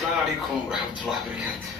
السلام عليكم ورحمة الله وبركاته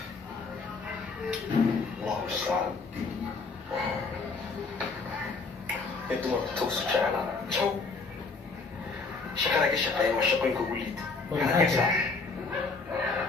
الله المستعان انتم توصل شعلا شو شكرا شقايا وشقين كوليد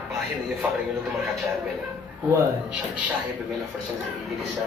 باهين هي فقر من دمر كجعل ميلا waay شاهي بميلا فرسنة إنجليسا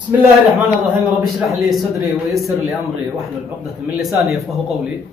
بسم الله الرحمن الرحيم رب اشرح لي صدري ويسر لي امري واحلل عقدة من لساني يفقه قولي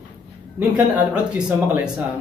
ninkan aada codkiisa maqlaysaan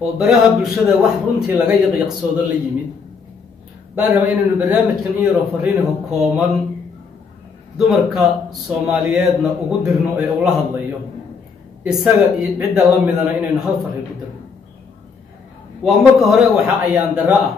oo baraha bulshada wax runtii laga yaqyaqsoodo la yimid baan rabaa inaynu barnaamijkan in yaroo fariinaho kooban dumarka soomaaliyeedna ugu dirno ee ula hadlayo isaga iyo cidda la midana inaynu hal fariin ku dirno. Waa marka hore waxa ayaan darro ah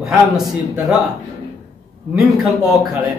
waxaa nasiib darro ah ninkan oo kale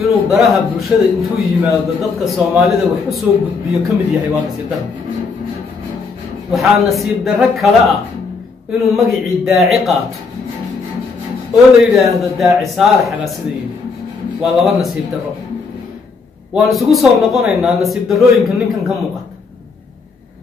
inuu baraha bulshada intuu yimaado dadka soomaalida wax u soo gudbiyo ka mid yahay waa nasiib darro. Waxaa nasiib darro kale ah inuu magacii daaci qaato oo la yidhaahdo daaci saalaxaba sida yidhi. Waa laba nasiib darro. Waan isugu soo noqonaynaa nasiib darrooyinka ninkan ka muuqata.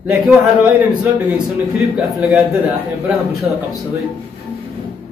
Laakiin waxaan rabaa inaynu isla dhegaysano kilibka aflagaadada ah ee baraha bulshada qabsaday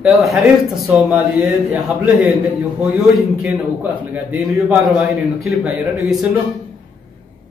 xiriirta soomaaliyeed ee hablaheenna iyo hooyooyinkeenna uu ku aflagaadeynayo baan rabaa inaynu kilibka yaro dhegaysano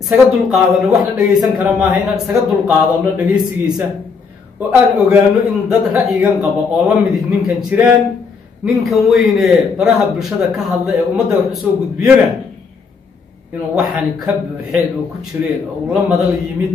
isaga dulqaadano wax la dhegaysan kara maaha inaan isaga dulqaadano dhegaysigiisa oo aan ogaano in dad ra'yigan qabo oo la midih ninkan jiraan ninkan weyn ee baraha bulshada ka hadla ee ummadda wax u soo gudbiyana inuu waxani ka buuxeen oo ku jireen oo uu madal yimid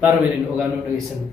baan raba inaynu ogaano oo dhegaysano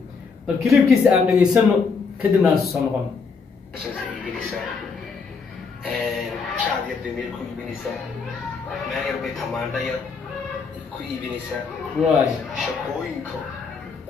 bal kilibkiisa aan dhegaysano kadibna aan isu soo aad iibinaysaa shacab yar bay meel ku iibinaysaa meel yar bay tamaandho yar ku iibinaysaa shaqooyinka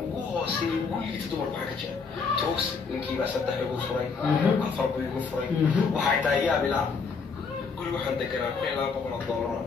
ugu hooseeya ugu liita dumarku waxa ka jira toogs ninkiibaa saddex igu furay afar buu igu furay waxay tahay yaab ilaa guri waxaan deganaa kun iyo boqol oo doolara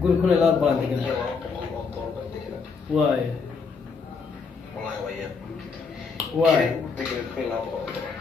guri kun iyo boqol aan deganaa laba boqol oo doolar baan deganaa waaya wallahi waa yaab waaya deganaa kun iyo boqol oo doolar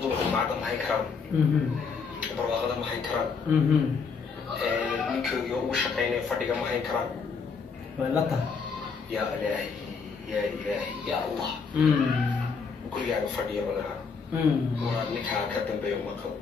dumarku macda ma hayn karaan. Mhm. Barwaaqada ma hayn karaan. Mhm. Ninkoogii ugu shaqaynaya fadhiga ma hayn karaan yaa ilaahay yaa ilaahay yaa allah. Mm gurigaaga fadhiya waa ninkaa ka dambeeya maqal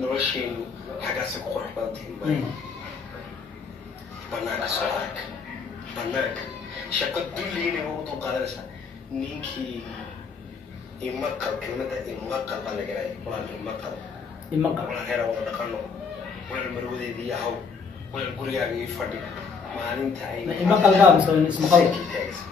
nolosheenu ku qurux banaanka soo arag banaanka ugu dulqaadanaysaa ninkii imaqal kelmada imaqal baa laga yahay walaan imaqal ima qab walaan heera wada dhaqano. Walaan marwadeedii yahow walaan gurigaaga ii fadhi. Maalinta ay Ma ima qalbaa mise waa isma qalb? Sankii taagaysa.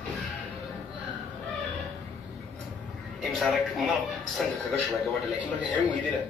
imsaana malab sanka kaga shubay gabadha laakiin markay xerin weydina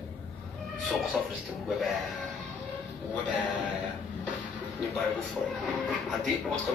suuqa soo fadhiistay wabaa wabaa. Nin baa igu furay. Haddii ubadka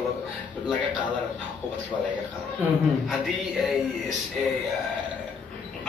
laga qaadana ubadka baa laga qaada. Mhm. Haddii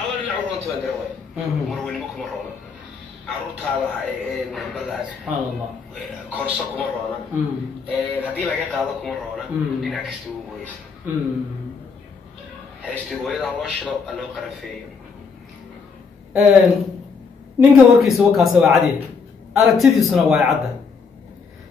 alla dhinac roonta baan garan waay marweynimo kuma roona caruurtaada ee bada subxaan allah korso kuma roona. Ee, haddii laga qaado kuma roona. Dhinac kasta uu weysa heestii hooyadaa loo shido loo qarafeeyo. Ninkan warkiisa wakaasa waa cadiya aragtidiisuna waa cadda.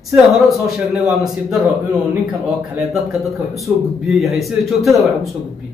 Sidaan hore u soo sheegnay waa nasiib daro inuu ninkan oo kale dadka dadka wax u soo gudbiye yahay sida joogtada wax ugu soo gudbiye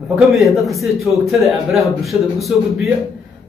wuxuu ka mid yahay dadka sida joogtada ah baraha bulshada ugu soo gudbiya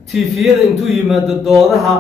tifiyada intuu yimaado doodaha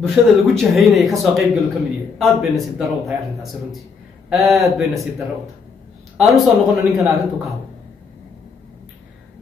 bulshada lagu jahaynaya ka soo qayb galo ka mid yahay. Aad bay nasiib daro u tahay arrintaasi runtii. Aad bay nasiib daro u tahay. Aan u soo noqono ninkan arrintu ka hadlay.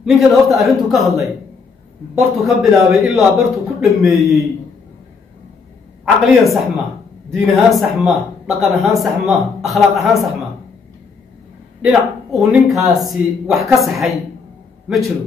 Ninkan horta arrintu ka hadlay bartu ka bilaabay ilaa bartu ku dhameeyey caqliyan sax maa diin ahaan sax maa dhaqan ahaan sax maa akhlaaq ahaan sax maa dhinac uu ninkaasi wax ka saxay ma jiro.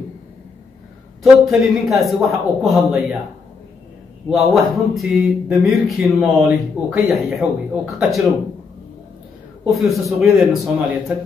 Totally ninkaasi waxa uu ku hadlayaa waa wax runtii damiirkii nooli uu ka yaxyaxo wey oo ka qajilow u fiirso suuqyadeenna soomaaliya tag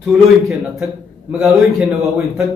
tuulooyinkeenna tag magaalooyinkeenna waaweyn tag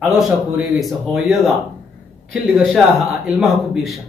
calooshaa ku wareegaysa hooyada killiga shaaha ah ilmaha ku biisha.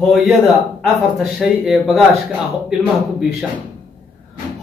Hooyada afarta shay ee bagaashka ah ilmaha ku biisha.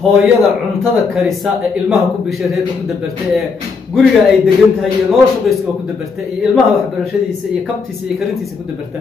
Hooyada cuntada karisa ee ilmaha ku biisha reerka ku dabarta ee guriga ay degan tahay iyo nolosha qoyska ku dabarta iyo ilmaha waxbarashadiisa iyo kabtiisa iyo karintiisa ku dabarta.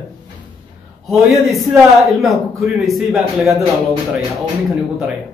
Hooyadii sidaa ilmaha ku korinaysay baa aflagaadadaa loogu daraya oo ninkani ugu daraya.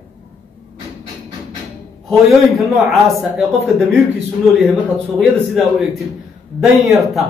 Hooyooyinka noocaasa ee qofka damiirkiisu nool yahay markaad suuqyada sidaa u eegtid danyarta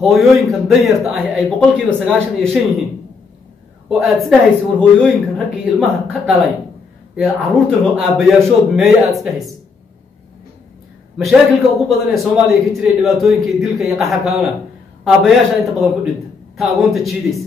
hooyooyinkan danyarta ahi ay boqol kiiba sagaashan iyo shan yihiin oo aada isdhehaysa war hooyooyinkan raggii ilmaha ka dhalay ee carruurta aabbayaashood meeye aada isdhehaysa mashaakilka ugu badan ee soomaaliya ka jira ee dhibaatooyinka iyo dilka iyo qaxarkaana aabbayaasha inta badan ku dhinta ta agoonta jiidaysa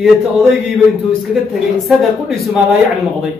iyo ta odaygiiba intuu iskaga tegay isaga qudhiisu maalaayacni noqday.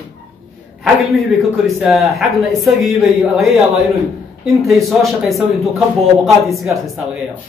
Xag ilmihii bay ka korisaa xagna isagiibay laga yaabaa inuu intay soo shaqaysaba intuu ka boobo qaad iyo sigaar siistaa laga yaaba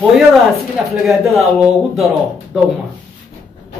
hooyadaas in aflagaadadaa loogu daro dawma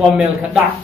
waa meelka dhac.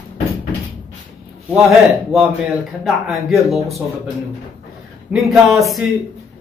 Waa hee waa meelka dhac aan geed loogu soo gabanin ninkaasi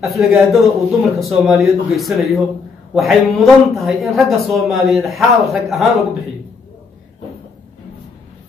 aflagaadada uu dumarka soomaaliyeed u geysanayo waxay mudan tahay in ragga soomaaliyeed xaal rag ahaan lagu bixiyo.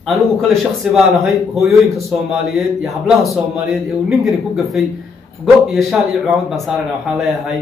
Anigu kale shaksi baan ahay hooyooyinka soomaaliyeed iyo hablaha soomaaliyeed ee uu ninkani ku gafay go iyo shaal iyo cumaamad baan saarana waxaan leeyahay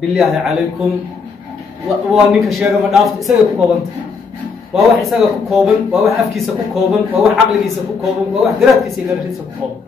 bilaahi calaykum waa ninka sheegama dhaafta isagay ku koobanta. Waa wax isaga ku kooban waa wax afkiisa ku kooban waa wax caqligiisa ku kooban waa wax garaadkiisa iyo garashiisa ku kooban.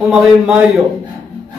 U malayn maayo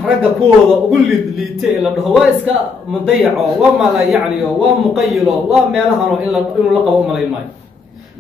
ragga kuwooda ugu liidliite ee la dhaho waa iska mudayaco waa malayacniyo waa muqayilo waa meelahano in inuu la qabo umalayn maayo.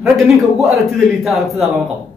Ragga ninka ugu aragtida liita aragtidaa lama qabo.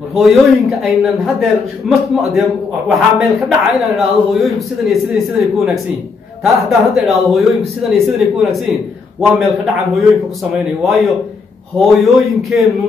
War hooyooyinka aynan hadeer m de waxaa meel ka dhaca inaan idhaahdo hooyooyinku sidan iyo sidan iyo sidan ay ku wanaagsan yihiin taa haddaan hadda idhaahdo hooyooyinku sidan iyo sidan ay ku wanaagsan yihiin waa meel ka dhacan hooyooyinka ku samaynayo. Waayo hooyooyinkeenu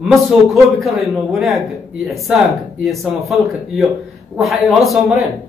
ma soo koobi karayno wanaagga iyo ixsaanka iyo samafalka iyo waxa ay noola soo mareen.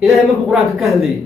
Ilaahay markuu qur'aanka ka hadlayey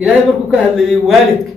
ilaahay markuu ka hadlayey waalidka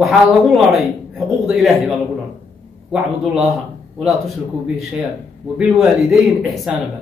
waxaa lagu laday xuquuqda ilaahay baa lagu laday wacbud llaha walaa tushrikuu bihi shay-an wabilwaalidayn ixsaana ba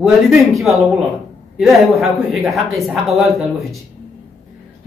waalideynkii baa lagu laday ilaahay waxaa ku xiga xaqiisa xaqa waalidka lagu xiji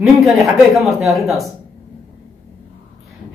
ninkani xaggay ka martay arrintaas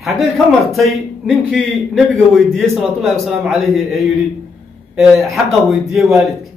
xaggay ka martay ninkii nebiga weydiiyey salawaatu ullahi wasalaamu calayhi ee yihi xaqa weydiiyey waalidka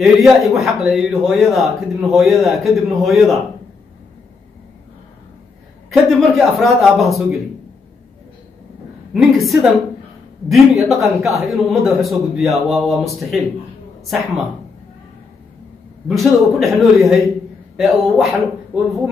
ee igu xaqle ee yihi hooyada kadibna hooyada kadibna hooyada kadib markii afraad aabbaha soo geliy ninka sidan diin iyo dhaqanka ah inuu ummadda wax u soo gudbiyaa waa waa mustaxiil sax maaha bulshada uu ku dhex nool yahay ee uu wax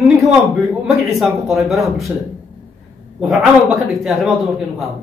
ninkan waa magaciisaan ku qoray baraha bulshada wuxuu camalba ka dhigtay arrimaha dumarka inuu ka hadlo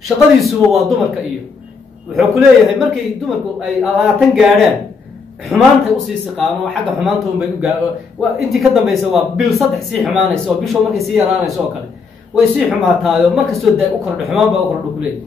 shaqadiisuba waa dumarka iyo wuxuu ku leeyahay markay dumarku ay labaatan gaadhaan xumaantay u sii siqaan oo xagga xumaanta unbay u intii ka dambaysa waa bil saddex sii xumaanaysa oo bisho markay sii yaraanayso oo kale. Way sii xumaataayo markastoo da u kordho xumaan baa u kordho kuleeyahy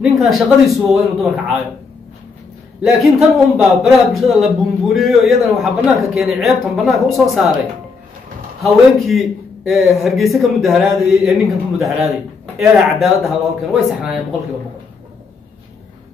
ninkan shaqadiisuba waa inuu dumarka caayo. Laakiin tan un baa baraha bulshada la bumburiyo iyadana waxaa banaanka keenay ceebtan banaanka u soo saaray. Haweenkii hargeyse ka mudaharaadayay ee ninkan ka mudaharaadayay eedaa cadaaladda ha keeno way saxnaayeen boqol kiiba boqol.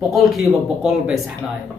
Boqol kiiba boqol bay saxnaayeen.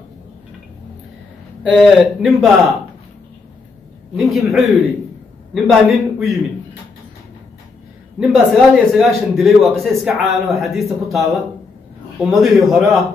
Nin baa ninkii muxuu yihi nin baa nin u yimid. Nin baa sagaal iyo sagaashan dilay waa qiso iska caano oo xadiista ku taalla. Ummadihii hore ah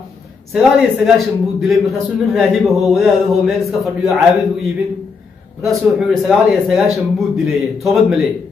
sagaal iyo sagaashan buu dilay markaasuu nin raahibahoo wadaadahoo meel iska fadhiyo caabid u yimid. Markaasuu wuxuu yihi sagaal iyo sagaashan buu dilay toobad maleey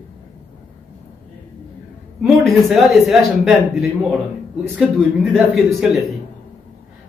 muu dhihin sagaal iyo sagaashan baan dilay muu odhan uu iska duway mindida afkeedu iska leexiyey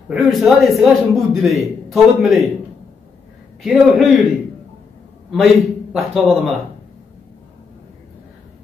wuxuu yihi sagaal iyo sagaashan buu dilay toobad maleey kiina wuxuu yidhi may wax toobada ma laha.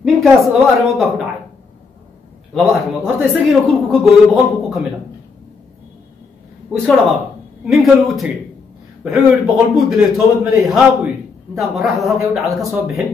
Ninkaas laba arrimood baa ku dhacay. Laba arrimood. Horta isagiina kulku ka gooyo boqolku ku kamida uu iska dhaqaaqo nin kale u tegey wuxuu yihi boqol buu dilay toobad maleey haa buu yidhi. Intaan qoraxda halkay u dhacda ka soo bixin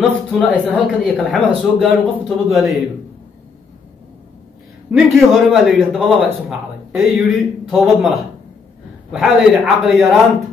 naftuna aysan halkan iyo kalxamaha soo gaarin qofku toobad waa leeyahay ninkii hore baa la yidhi haddaba labaa isu raacday. Ee yidhi toobad ma laha. Waxaa la yidhi caqli yaraanta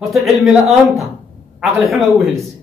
horta cilmi la'aanta caqli xuma u helisay.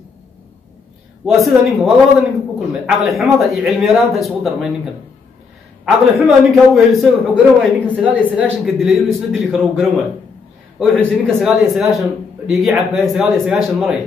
Waa sida ninkan waa labada ninka ku kulmay caqli xumada iyo cilmi yaraanta isugu darmay ninkan. Caqli xumaa ninkaa u helisay wuxuu garan waayey ninka sagaal iyo sagaashanka dilay inuu isna dili karo uu garan waayo oo wuxuu isi ninka sagaal iyo sagaashan dhiigii cabkaay sagaal iyo sagaashan maraya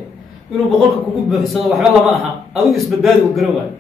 inuu boqolka kugu buuxsado waxba lama aha. Adigu isbadbaadi uu garan waayo.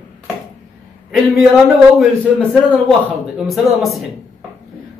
Cilmi yaraana waa u helisay masaladana waa khalday oo masalada ma sixin.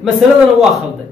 Masaladana waa khalday.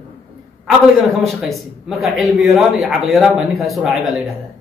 Caqligana kama shaqaysin. Marka cilmi yaraan iyo caqli yaraan baa ninkaa isu raacay baa la yidhahdaa.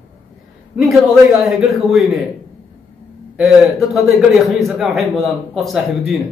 Ninkan odayga ah ee garhka weyne dadku hadday garh khamiis arkaan waxay moodaan qof saaxiibudiina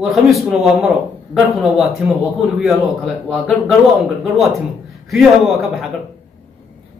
war khamiiskuna waa maro garhkuna waa timo waa kuwa nagu yaalo oo kale. Waa gar gar waa un gar gar waa timo. Riyahaba waa ka baxaa garh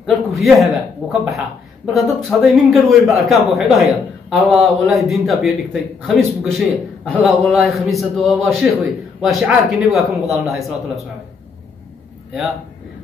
garhku riyahaba wuu ka baxaa marka dadku hadday nin gar weyn ba arkaanba waxay dhahayaan allah wallahi diintaa biyo dhigtay khamiis buu gashanya allah wallahi khamiis waa sheikh wey waa shicaarkii nabigaa ka muuqdaa la dhahay salawatullahi waslamu aleyh ya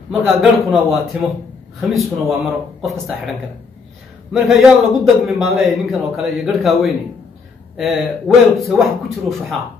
markaa garhkuna waa timo khamiiskuna waa maro qof kastaa xidhan kara. Marka yaa lagu dagmin baan leeyahay ninkan oo kale iyo garhkaa weyne weelkuse waxa ku jiro shuxaa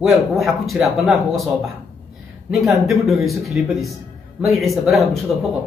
weelku waxaa ku jiraa banaanka uga soo baxa. Ninkan dib u dhegeyso kiliibadiisa magaciisa baraha bulshada ku qor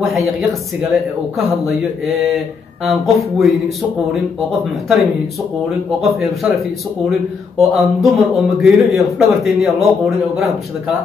waxa yaqyaqsiga le ee uu ka hadlayo ee aan qof weyni isu quurin oo qof muxtarimihi isu quurin oo qof eelu sharafi isu quurin oo aan dumar oo mageyno iyo lafdhabarteeniya loo quurin oo baraha bulshada kala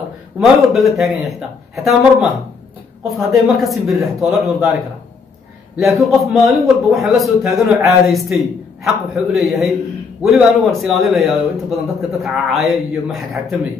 maalin walba la taagan yahay xitaa. Xitaa mar maaha. Qofka hadday mar ka simbiriraxto waa la cudurdaari karaa. Laakiin qof maalin walba waxaa la soo taagan oo caadaystay xaq wuxuu u leeyahay weliba anigu waan isilaalinayaa oo inta badan dadka dadka cacaaya iyo ma xagxagtamaya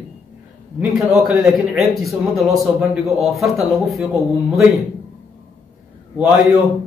ninkan oo kale laakiin ceebtiisa ummadda loo soo bandhigo oo farta lagu fiiqo wuu mudan yahay waayo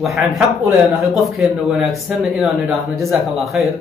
waxaan xaq u leenahay qofkeenna wanaagsanna inaan idhaahno jazaaka allah khayr.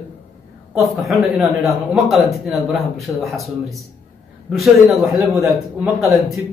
Qofka xunna inaan idhaahno uma qalantid inaad baraha bulshada waxaa soo marisid bulshada inaad wax la wadaagtid uma qalantid.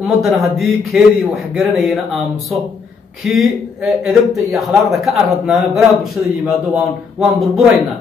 Ummaddana haddii keedii wax garanayana aamuso kii edabta iyo akhlaaqda ka aradnaana baraha bulshada yimaado waan waan burburaynaa.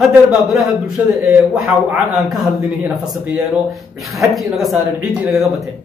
Hadeer baa baraha bulshada ee waxa aan ka hadlini ina fasiqiyeen oo xadkii inaga saareen ciiddii inagaga bateen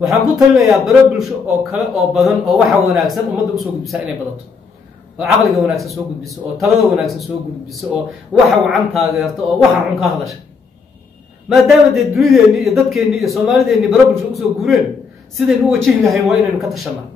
waxaan ku talinayaa bara bulsho oo kale oo badan oo waxa wanaagsan ummadda u soo gudbisaa inay badato. Oo caqliga wanaagsan soo gudbiso oo talada wanaagsan soo gudbiso oo waxa wacan taageerto oo waxa xun ka hadasha. Maadaama dee dunideenni iyo dadkeenni iyo soomaalideenni bara bulsho u soo guureen sidaynu u wajihi lahayn waa inaynu ka tashanaa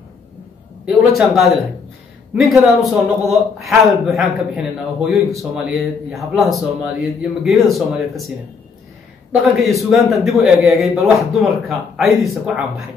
ee ula jaan qaadi lahayn. Ninkan aan u soo noqdo xaal buuxaan ka bixinayna oo hooyooyinka soomaaliyeed iyo hablaha soomaaliyeed iyo mageynada soomaaliyeed ka siinayna dhaqanka iyo sugaantan dib u eeg eegay bal wax dumarka caydiisa ku caanbaxay.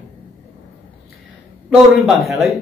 Dhowr nin baan helay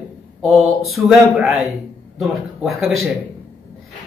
oo sugaan ku caayay dumarka wax kaga sheegay.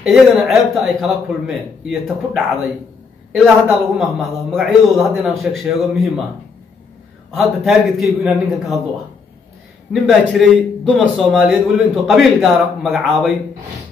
Iyagana ceebta ay kala kulmeen iyo ta ku dhacday. Ilaa haddaa lagu mahmahdaa magacyadooda hadda inaan sheeg sheego muhiim ah. Hadda taargetkaygu inaan ninkan ka hadlo ah. Nin baa jiray dumar soomaaliyeed weliba intuu qabiil gaara magacaabay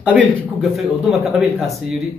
qabiilkii ku gafay oo dumarka qabiilkaasi yidhi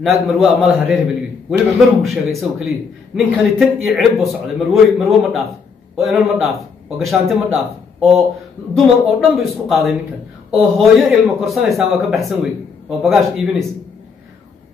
naag marwa ma laha reer hebel weliba marwuu sheegay isagoo keliya. Ninkani tan iyo cirib buu socday. Marwoy marwo ma dhaaf oo inan ma dhaaf oo gashaante ma dhaaf oo dumar oo dhan bu isku qaaday ninkan. Oo hooyo ilmo korsanaysaa waa ka baxsan wey oo bagaash iibinaysa.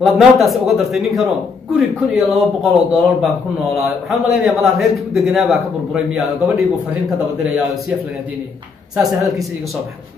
Ladnaantaasi uga dartay ninkanoo guri kun iyo laba boqol oo dollar baan ku noolaayo. Waxaan malaynayaa malaa reerkii u deganaa baa ka burburay miya gabadhii buu fariin ka daba diraya oo si aflagaadaynaya saasa hadalkiisa iga soo baxday.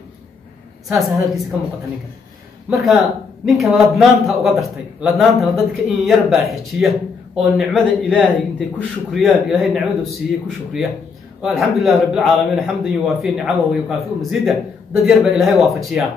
Saasa hadalkiisa ka muuqata ninkan. Marka ninkan ladnaanta uga dartay. Ladnaantana dadka in yar baa xejiya oo nicmada ilaahay intay ku shukriyaan ilaahay nicmadu siiyey ku shukriya. Oo alxamdu lilahi rabbilcaalamiin xamdan yuwaafii nicamahu yukaafiu masiida dad yar baa ilaahay waafajiyaa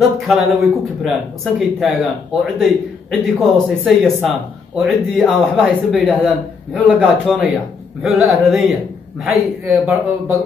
dad kalena way ku kibraan oo sankay taagaan oo cidday ciddii ka hoosaysay yasaan oo ciddii aan waxba haysan bay yidhaahdaan muxuu la gaajoonaya muxuu la aradanya maxay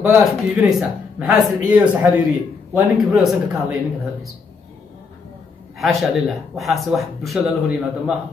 bagaash u iibinaysaa? Maxaa silciyey oo saxariiriyey waa nin kibrado sanka ka hadlaya ninkan hadalkiisa xaasha lilah waxaase wax bulsho lala hor yimaado maaha.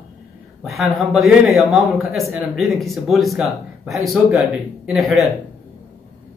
Waxaan hambalyeynayaa maamulka s n m ciidankiisa booliska waxa ay gaadhay inay xidheen.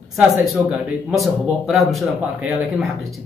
Saasa ay soo gaadhay. Mase hubo. Baraha bulshadan ku arkaya laakiin ma xaqiijin.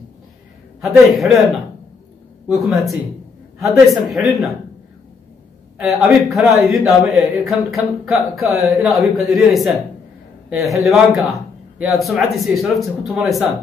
Hadday xidheenna way ku mahadsan yihiin haddaysan xidhinna abiib kanaa idiin dhaame ee kan kan ka ka inaad abiibkaad eryenaysaan xildhibaanka ah ee aada sumcaddiisa iyo sharaftiisa ku tumanaysaan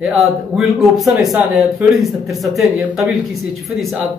ee aada wiil dhuubsanaysaan ee aad feerihiisa tirsateen iyo qabiilkiisa iyo jifadiisa aad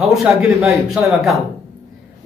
hawshaa geli maayo shalay baan ka hadlay.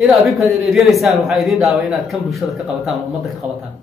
Inaad abiibkaad eryanaysaan waxaa idiin dhaaba inaad kan bulshada ka qabataan oo ummadda ka qabataan.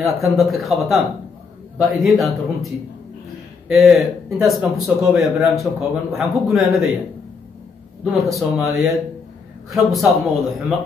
Inaad kan dadka ka qabataan baa idiin dhaanta runtii. Intaas baan ku soo koobaya barnaamijka kooban. Waxaan ku gunaanadayaa dumarka soomaaliyeed raggu saa uma wada xumo.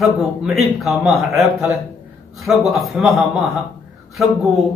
Raggu maciibkaa maaha ceebta leh. Raggu afxumaha ma aha raggu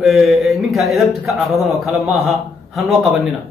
ninkaa edabta ka caradan oo kale ma aha ha noo qabanina.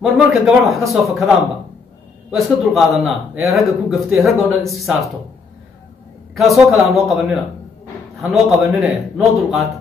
Mar marka gabadh wax ka soo fakadaanba waa iska dulqaadanaa ee ragga ku gaftay ragg oo dhan is saarto. Kaasoo kale ha noo qabanina. Ha noo qabanine noo dulqaata.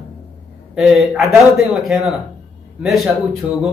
Cadaaladda in la keenana meesha uu joogo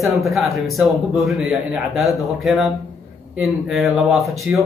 snamta ka arrimisa waan ku boorinayaa inay cadaaladda hor keenaan in la waafajiyo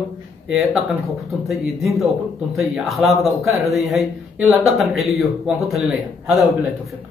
dhaqanka ku tuntay iyo diinta uu ku tuntay iyo akhlaaqda uu ka aradan yahay in la dhaqan celiyo waan ku talinaya hada wabilahi tawfiiq